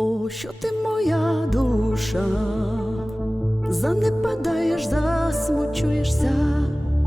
О, що ти моя душа, занепадаєш, засмучуєшся,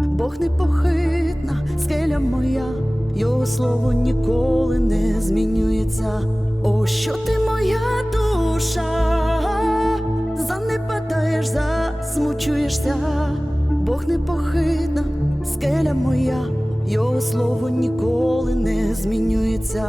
Бог непохитна, скеля моя, його слово ніколи не змінюється. О, що ти моя душа, занепадаєш, засмучуєшся, Бог непохитна, скеля моя, його слово ніколи не змінюється.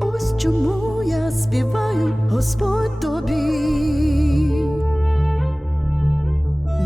Ось чому я співаю, Господь тобі.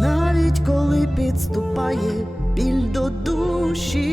Навіть коли підступає біль до душі,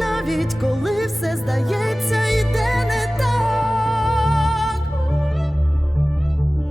навіть коли все здається, іде не так.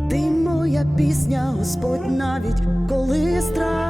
Ти моя пісня, Господь, навіть коли страх,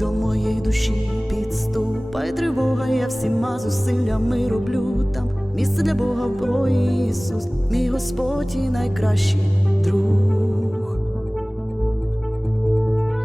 до моєї душі підступає тривога, я всіма зусиллями роблю там місце для Бога, бо Ісус, мій Господь і найкращий друг.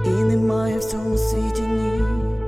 І немає в цьому світі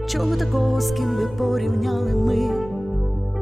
нічого такого, з ким би порівняли ми.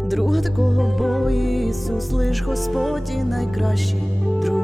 Друга такого, бо Ісус лиш Господь і найкращий друг.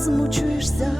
засмучуєшся,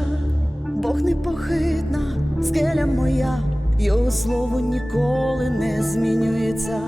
Бог непохитна, скеля моя, його слово ніколи не змінюється.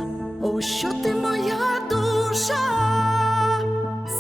О, що ти моя душа,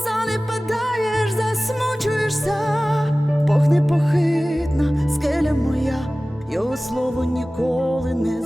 занепадаєш, засмучуєшся, Бог непохитна, скеля моя, його слово ніколи не.